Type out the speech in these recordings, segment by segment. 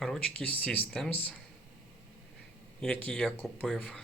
Ручки Systems, які я купив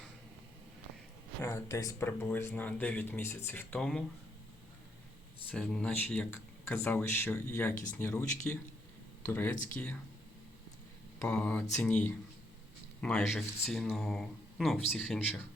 десь приблизно 9 місяців тому. Це, наче як казали, що якісні ручки, турецькі, по ціні майже в ціну ну, всіх інших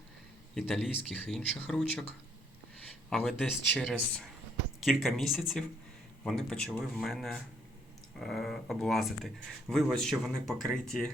італійських і інших ручок. Але десь через кілька місяців вони почали в мене облазити. Виявилось, що вони покриті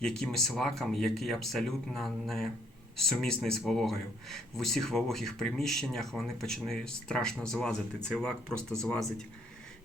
якимось лаком, який абсолютно не сумісний з вологою. В усіх вологих приміщеннях вони починають страшно злазити. Цей лак просто злазить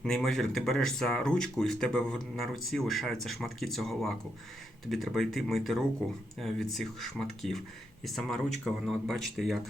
неймовірно. Ти береш за ручку і в тебе на руці лишаються шматки цього лаку. Тобі треба йти мити руку е, від цих шматків. І сама ручка, вона, от бачите, як,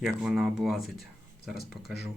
як вона облазить. Зараз покажу,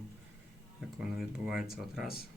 як воно відбувається. От раз,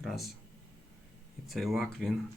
раз. І цей лак він,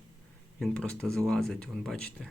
він просто злазить. Вон, бачите?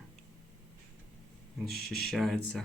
Він щищається.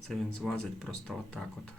Це він злазить просто отак от.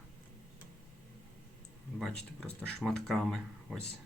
Бачите, просто шматками. Ось.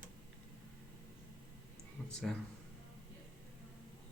Оце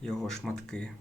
його шматки.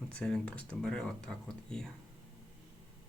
Оце він просто бере отак от і,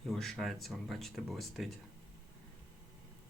і лишається. Вон, бачите, блистить.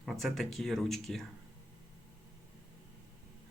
Оце такі ручки.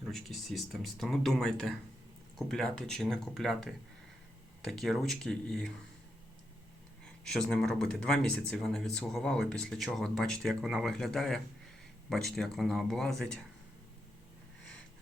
Ручки Systems. Тому думайте, купляти чи не купляти такі ручки і що з ними робити. Два місяці вони відслугували, після чого от бачите, як вона виглядає, бачите, як вона облазить.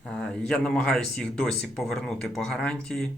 Е, Я намагаюся їх досі повернути по гарантії.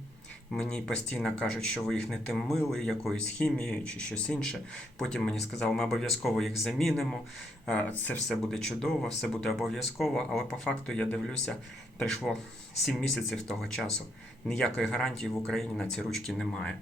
Мені постійно кажуть, що ви їх не тим мили, якоюсь хімією чи щось інше. Потім мені сказали, ми обов'язково їх замінимо. Е, Це все буде чудово, все буде обов'язково. Але по факту я дивлюся, прийшло 7 місяців того часу. Ніякої гарантії в Україні на ці ручки немає.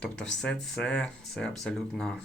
Тобто, все це, це абсолютно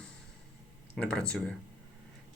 не працює.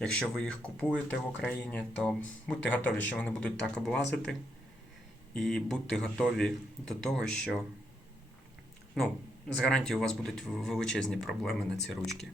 Якщо ви їх купуєте в Україні, то будьте готові, що вони будуть так облазити. І будьте готові до того, що ну, з гарантією у вас будуть величезні проблеми на ці ручки,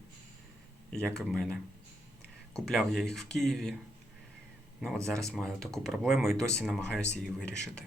як і в мене. Купляв я їх в Києві. Ну, от зараз маю таку проблему і досі намагаюся її вирішити.